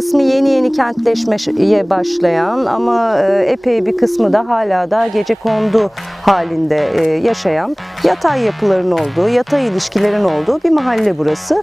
kısmı yeni yeni kentleşmeye başlayan ama e, epey bir kısmı da hala da gece kondu halinde e, yaşayan yatay yapıların olduğu, yatay ilişkilerin olduğu bir mahalle burası.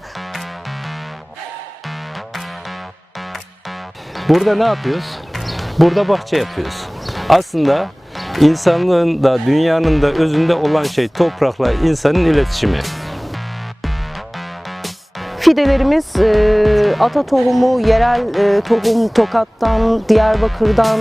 Burada ne yapıyoruz? Burada bahçe yapıyoruz. Aslında insanlığın da dünyanın da özünde olan şey toprakla insanın iletişimi. Fidelerimiz e, ata tohumu, yerel e, tohum Tokat'tan, Diyarbakır'dan,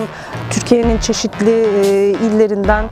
Türkiye'nin çeşitli e, illerinden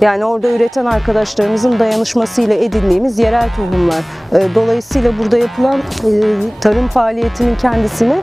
yani orada üreten arkadaşlarımızın dayanışmasıyla edindiğimiz yerel tohumlar. E, Dolayısıyla burada yapılan e, tarım faaliyetinin kendisini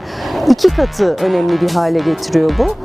iki katı önemli bir hale getiriyor bu.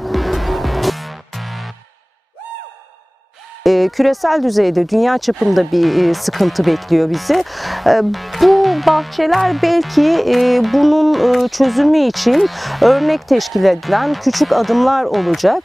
E, küresel düzeyde, dünya çapında bir e, sıkıntı bekliyor bizi. E, bu bahçeler belki e, bunun e, çözümü için örnek teşkil edilen küçük adımlar olacak.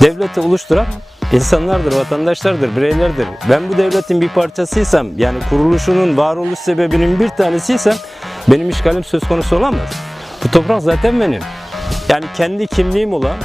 Devleti oluşturan insanlardır, vatandaşlardır, bireylerdir. Ben bu devletin bir parçasıysam, yani kuruluşunun varoluş sebebinin bir tanesiysem benim işgalim söz konusu olamaz. Bu toprak zaten benim. Yani kendi kimliğim olan,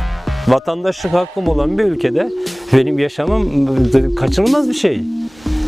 vatandaşlık hakkım olan bir ülkede benim yaşamım kaçınılmaz bir şey.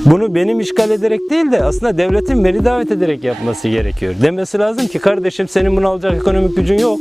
Bunu benim işgal ederek değil de aslında devletin beni davet ederek yapması gerekiyor. Demesi lazım ki kardeşim senin bunu alacak ekonomik gücün yok.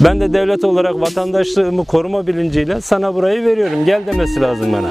Ben de devlet olarak vatandaşlığımı koruma bilinciyle sana burayı veriyorum. Gel demesi lazım bana.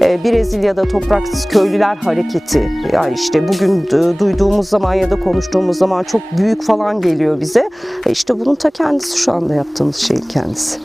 Brezilya'da topraksız köylüler hareketi. Ya işte bugün e, duyduğumuz zaman ya da konuştuğumuz zaman çok büyük falan geliyor bize. E, İşte bunun ta kendisi şu anda yaptığımız şeyin kendisi.